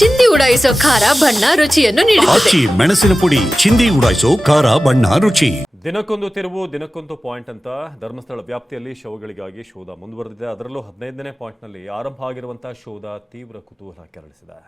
ಚಿಂದಿ ಉಡಾಯಿಸೋ ಖಾರ ಬಣ್ಣ ರುಚಿಯನ್ನು ನೀಡುತ್ತದೆ. ಆಚಿ ಮೆಣಸಿನ ಪುಡಿ ಚಿಂದಿ ಉಡಾಯಿಸೋ ಖಾರ ಬಣ್ಣ ರುಚಿ. ದಿನಕ್ಕೊಂದು ತಿರುವು ದಿನಕ್ಕೊಂದು ಪಾಯಿಂಟ್ ಅಂತ ಧರ್ಮಸ್ಥಳ ವ್ಯಾಪ್ತಿಯಲ್ಲಿ ಶೋಗಳಿಗಾಗಿ ಶೋಧ ಮುಂದುವರೆದಿದೆ. ಅದರಲ್ಲೂ ಹದಿನೈದನೇ ಪಾಯಿಂಟ್ನಲ್ಲಿ ಆರಂಭ ಆಗಿರುವಂತಹ ಶೋಧ ತೀವ್ರ ಕುತೂಹಲ ಕೆರಳಿಸಿದೆ.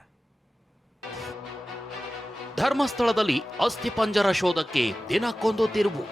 ಧರ್ಮಸ್ಥಳದಲ್ಲಿ ಅಸ್ಥಿಪಂಜರ ಶೋಧಕ್ಕೆ ದಿನಕ್ಕೊಂದು ತಿರುವು.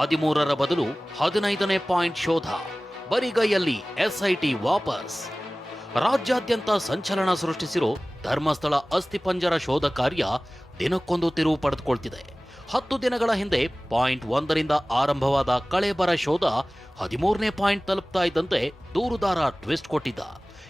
ಹದಿಮೂರರ ಬದಲು ಹದಿನೈದನೇ ಪಾಯಿಂಟ್ ಶೋಧ ಬರಿಗೈಯಲ್ಲಿ ಎಸ್ಐಟಿ ವಾಪಸ್. ರಾಜ್ಯಾದ್ಯಂತ ಸಂಚಲನ ಸೃಷ್ಟಿಸಿರೋ ಧರ್ಮಸ್ಥಳ ಅಸ್ಥಿಪಂಜರ ಶೋಧ ಕಾರ್ಯ ದಿನಕ್ಕೊಂದು ತಿರುವು ಪಡೆದುಕೊಳ್ತಿದೆ. ಹತ್ತು ದಿನಗಳ ಹಿಂದೆ ಪಾಯಿಂಟ್ ಒಂದರಿಂದ ಆರಂಭವಾದ ಕಳೆಬರ ಶೋಧ ಹದಿಮೂರನೇ ಪಾಯಿಂಟ್ ತಲುಪ್ತಾ ಇದ್ದಂತೆ ದೂರುದಾರ ಟ್ವಿಸ್ಟ್ ಕೊಟ್ಟಿದ್ದ.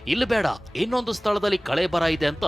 ಇಲ್ಲಿ ಬೇಡ, ಇನ್ನೊಂದು ಸ್ಥಳದಲ್ಲಿ ಕಳೆ ಬರ ಇದೆ ಅಂತ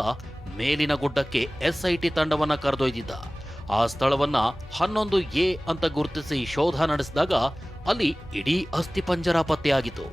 ಮೇಲಿನ ಗುಡ್ಡಕ್ಕೆ ಎಸ್ಐಟಿ ತಂಡವನ್ನ ಕರೆದೊಯ್ದಿದ್ದ. ಆ ಸ್ಥಳವನ್ನ ಹನ್ನೊಂದು ಎ ಅಂತ ಗುರುತಿಸಿ ಶೋಧ ನಡೆಸಿದಾಗ ಅಲ್ಲಿ ಇಡೀ ಅಸ್ಥಿಪಂಜರ ಪತ್ತೆಯಾಗಿತ್ತು.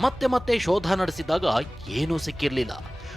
ಮತ್ತೆ ಮತ್ತೆ ಶೋಧ ನಡೆಸಿದಾಗ ಏನೂ ಸಿಕ್ಕಿರಲಿಲ್ಲ.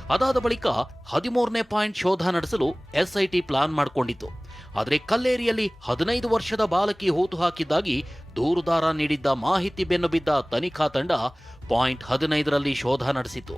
ಅದಾದ ಬಳಿಕ ಹದಿಮೂರನೇ ಪಾಯಿಂಟ್ ಶೋಧ ನಡೆಸಲು ಎಸ್ಐಟಿ ಪ್ಲಾನ್ ಮಾಡಿಕೊಂಡಿತ್ತು. ಆದರೆ ಕಲ್ಲೇರಿಯಲ್ಲಿ ಹದಿನೈದು ವರ್ಷದ ಬಾಲಕಿ ಹೂತು ಹಾಕಿದ್ದಾಗಿ ದೂರುದಾರ ನೀಡಿದ್ದ ಮಾಹಿತಿ ಬೆನ್ನುಬಿದ್ದ ತನಿಖಾ ತಂಡ ಪಾಯಿಂಟ್ ಹದಿನೈದರಲ್ಲಿ ಶೋಧ ನಡೆಸಿತು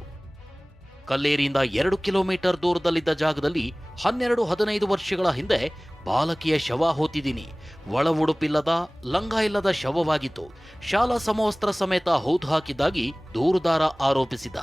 ಕಲ್ಲೇರಿಯಿಂದ ಎರಡು ಕಿಲೋಮೀಟರ್ ದೂರದಲ್ಲಿದ್ದ ಜಾಗದಲ್ಲಿ ಹನ್ನೆರಡು ಹದಿನೈದು ವರ್ಷಗಳ ಹಿಂದೆ ಬಾಲಕಿಯ ಶವ ಹೋತಿದ್ದೀನಿ ಒಳ ಉಡುಪಿಲ್ಲದ ಲಂಗ ಇಲ್ಲದ ಶವವಾಗಿತ್ತು. ಶಾಲಾ ಸಮವಸ್ತ್ರ ಸಮೇತ ಹೌದು ಹಾಕಿದ್ದಾಗಿ ದೂರುದಾರ ಆರೋಪಿಸಿದ.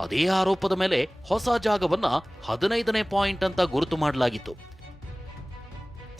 ಅದೇ ಆರೋಪದ ಮೇಲೆ ಹೊಸ ಜಾಗವನ್ನ ಹದಿನೈದನೇ ಪಾಯಿಂಟ್ ಅಂತ ಗುರುತು ಮಾಡಲಾಗಿತ್ತು.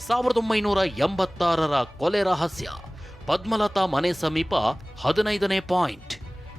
ಸಾವಿರದ ಒಂಬೈನೂರ ಎಂಬತ್ತಾರರ ಕೊಲೆ ರಹಸ್ಯ. ಪದ್ಮಲತಾ ಮನೆ ಸಮೀಪ ಹದಿನೈದನೇ ಪಾಯಿಂಟ್.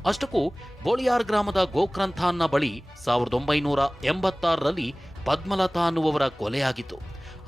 ಅಷ್ಟಕ್ಕೂ ಬೋಳಿಯಾರ್ ಗ್ರಾಮದ ಗೋಕ್ರಂಥಾನ್ನ ಬಳಿ ಸಾವಿರದ ಒಂಬೈನೂರ ಎಂಬತ್ತಾರರಲ್ಲಿ ಪದ್ಮಲತಾ ಅನ್ನುವವರ ಕೊಲೆಯಾಗಿತ್ತು.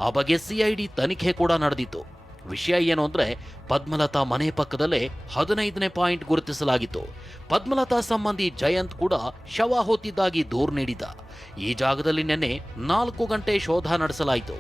ಆ ಬಗ್ಗೆ ಸಿಐಡಿ ತನಿಖೆ ಕೂಡ ನಡೆದಿತ್ತು. ವಿಷಯ ಏನು ಅಂದರೆ ಪದ್ಮಲತಾ ಮನೆ ಪಕ್ಕದಲ್ಲೇ ಹದಿನೈದನೇ ಪಾಯಿಂಟ್ ಗುರುತಿಸಲಾಗಿತ್ತು. ಪದ್ಮಲತಾ ಸಂಬಂಧಿ ಜಯಂತ್ ಕೂಡ ಶವ ಹೊತ್ತಿದ್ದಾಗಿ ದೂರು ನೀಡಿದ್ದ. ಈ ಜಾಗದಲ್ಲಿ ನಿನ್ನೆ ನಾಲ್ಕು ಗಂಟೆ ಶೋಧ ನಡೆಸಲಾಯಿತು.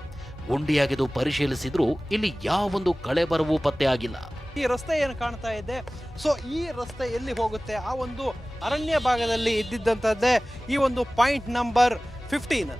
ಗುಂಡಿಯಾಗಿದ್ದು ಪರಿಶೀಲಿಸಿದ್ರೂ ಇಲ್ಲಿ ಯಾವೊಂದು ಕಳೆ ಬರವೂ ಪತ್ತೆಯಾಗಿಲ್ಲ ಈ ರಸ್ತೆ ಏನು ಕಾಣ್ತಾ ಇದೆ? ಸೊ ಈ ರಸ್ತೆ ಎಲ್ಲಿ ಹೋಗುತ್ತೆ? ಆ ಒಂದು ಅರಣ್ಯ ಭಾಗದಲ್ಲಿ ಇದ್ದಿದ್ದಂಥದ್ದೇ ಈ ಒಂದು ಪಾಯಿಂಟ್ ನಂಬರ್ ಫಿಫ್ಟೀನ್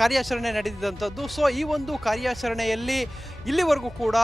ಕಾರ್ಯಾಚರಣೆ ನಡೆದಿದ್ದಂಥದ್ದು. ಸೊ ಈ ಒಂದು ಕಾರ್ಯಾಚರಣೆಯಲ್ಲಿ ಇಲ್ಲಿವರೆಗೂ ಕೂಡ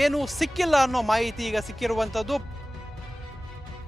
ಏನು ಸಿಕ್ಕಿಲ್ಲ ಅನ್ನೋ ಮಾಹಿತಿ ಈಗ ಸಿಕ್ಕಿರುವಂಥದ್ದು.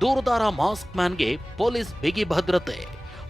ದೂರುದಾರ ಮಾಸ್ಕ್ ಮ್ಯಾನ್ಗೆ ಪೊಲೀಸ್ ಬಿಗಿ ಭದ್ರತೆ.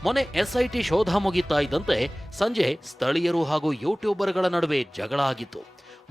ಮೊನ್ನೆ ಎಸ್ಐಟಿ ಶೋಧ ಮುಗಿತಾ ಇದ್ದಂತೆ ಸಂಜೆ ಸ್ಥಳೀಯರು ಹಾಗೂ ಯೂಟ್ಯೂಬರ್ಗಳ ನಡುವೆ ಜಗಳ ಆಗಿತ್ತು.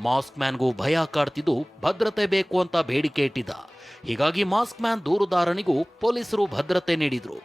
ಮಾಸ್ಕ್ ಮ್ಯಾನ್ಗೂ ಭಯ ಕಾಡ್ತಿದ್ದು ಭದ್ರತೆ ಬೇಕು ಅಂತ ಬೇಡಿಕೆ ಇಟ್ಟಿದ್ದ. ಹೀಗಾಗಿ ಮಾಸ್ಕ್ ಮ್ಯಾನ್ ದೂರುದಾರನಿಗೂ ಪೊಲೀಸರು ಭದ್ರತೆ ನೀಡಿದ್ರು.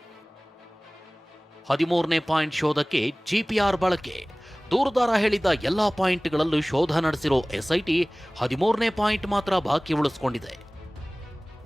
ಹದಿಮೂರನೇ ಪಾಯಿಂಟ್ ಶೋಧಕ್ಕೆ ಜಿಪಿಆರ್ ಬಳಕೆ. ದೂರದಾರ ಹೇಳಿದ ಎಲ್ಲಾ ಪಾಯಿಂಟ್ಗಳಲ್ಲೂ ಶೋಧ ನಡೆಸಿರೋ ಎಸ್ಐಟಿ ಹದಿಮೂರನೇ ಪಾಯಿಂಟ್ ಮಾತ್ರ ಬಾಕಿ ಉಳಿಸಿಕೊಂಡಿದೆ.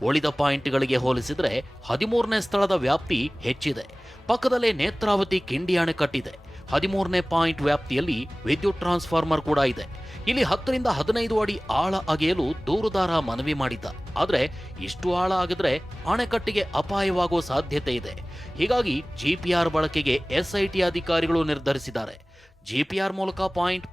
ಉಳಿದ ಪಾಯಿಂಟ್ಗಳಿಗೆ ಹೋಲಿಸಿದರೆ ಹದಿಮೂರನೇ ಸ್ಥಳದ ವ್ಯಾಪ್ತಿ ಹೆಚ್ಚಿದೆ. ಪಕ್ಕದಲ್ಲೇ ನೇತ್ರಾವತಿ ಕಿಂಡಿ ಅಣೆಕಟ್ಟಿದೆ. ಹದಿಮೂರನೇ ಪಾಯಿಂಟ್ ವ್ಯಾಪ್ತಿಯಲ್ಲಿ ವಿದ್ಯುತ್ ಟ್ರಾನ್ಸ್ಫಾರ್ಮರ್ ಕೂಡ ಇದೆ. ಇಲ್ಲಿ ಹತ್ತರಿಂದ ಹದಿನೈದು ಅಡಿ ಆಳ ಅಗೆಯಲು ದೂರುದಾರ ಮನವಿ ಮಾಡಿದ್ದ. ಆದರೆ ಇಷ್ಟು ಆಳ ಆಗಿದ್ರೆ ಅಣೆಕಟ್ಟಿಗೆ ಅಪಾಯವಾಗುವ ಸಾಧ್ಯತೆ ಇದೆ. ಹೀಗಾಗಿ ಜಿಪಿಆರ್ ಬಳಕೆಗೆ ಎಸ್ಐಟಿ ಅಧಿಕಾರಿಗಳು ನಿರ್ಧರಿಸಿದ್ದಾರೆ. ಜಿಪಿಆರ್ ಮೂಲಕ ಪಾಯಿಂಟ್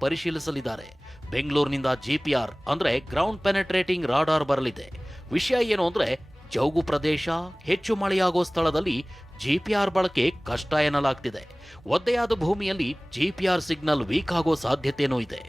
ಪರಿಶೀಲಿಸಲಿದ್ದಾರೆ. ಬೆಂಗಳೂರಿನಿಂದ ಜಿಪಿಆರ್ ಅಂದ್ರೆ ಗ್ರೌಂಡ್ ಪೆನೆಟ್ರೇಟಿಂಗ್ ರಾಡಾರ್ ಬರಲಿದೆ. ವಿಷಯ ಏನು ಅಂದ್ರೆ ಜೌಗು ಪ್ರದೇಶ, ಹೆಚ್ಚು ಮಳೆಯಾಗೋ ಸ್ಥಳದಲ್ಲಿ ಜಿಪಿಆರ್ ಬಳಕೆ ಕಷ್ಟ ಎನ್ನಲಾಗ್ತಿದೆ. ಒದ್ದೆಯಾದ ಭೂಮಿಯಲ್ಲಿ ಜಿಪಿಆರ್ ಸಿಗ್ನಲ್ ವೀಕ್ ಆಗೋ ಸಾಧ್ಯತೆಯೂ ಇದೆ.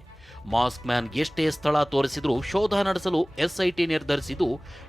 ಮಾಸ್ಕ್ ಮ್ಯಾನ್ ಎಷ್ಟೇ ಸ್ಥಳ ತೋರಿಸಿದ್ರೂ ಶೋಧ ನಡೆಸಲು ಎಸ್ಐಟಿ ನಿರ್ಧರಿಸಿದ್ದು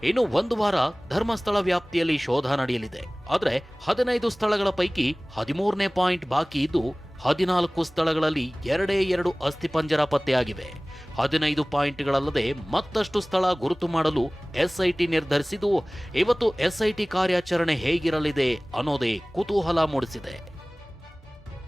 ಇನ್ನು ಒಂದು ವಾರ ಧರ್ಮಸ್ಥಳ ವ್ಯಾಪ್ತಿಯಲ್ಲಿ ಶೋಧ ನಡೆಯಲಿದೆ. ಆದರೆ ಹದಿನೈದು ಸ್ಥಳಗಳ ಪೈಕಿ ಹದಿಮೂರನೇ ಪಾಯಿಂಟ್ ಬಾಕಿ ಇದ್ದು ಹದಿನಾಲ್ಕು ಸ್ಥಳಗಳಲ್ಲಿ ಎರಡೇ ಎರಡು ಅಸ್ಥಿಪಂಜರ ಪತ್ತೆಯಾಗಿವೆ. ಹದಿನೈದು ಪಾಯಿಂಟ್ಗಳಲ್ಲದೆ ಮತ್ತಷ್ಟು ಸ್ಥಳ ಗುರುತು ಮಾಡಲು ಎಸ್ಐಟಿ ನಿರ್ಧರಿಸಿದ್ದು, ಇವತ್ತು ಎಸ್ಐಟಿ ಕಾರ್ಯಾಚರಣೆ ಹೇಗಿರಲಿದೆ ಅನ್ನೋದೇ ಕುತೂಹಲ ಮೂಡಿಸಿದೆ.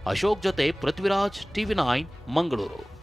ಅಶೋಕ್ ಜೊತೆ ಪೃಥ್ವಿರಾಜ್, ಟಿವಿ ನೈನ್, ಮಂಗಳೂರು.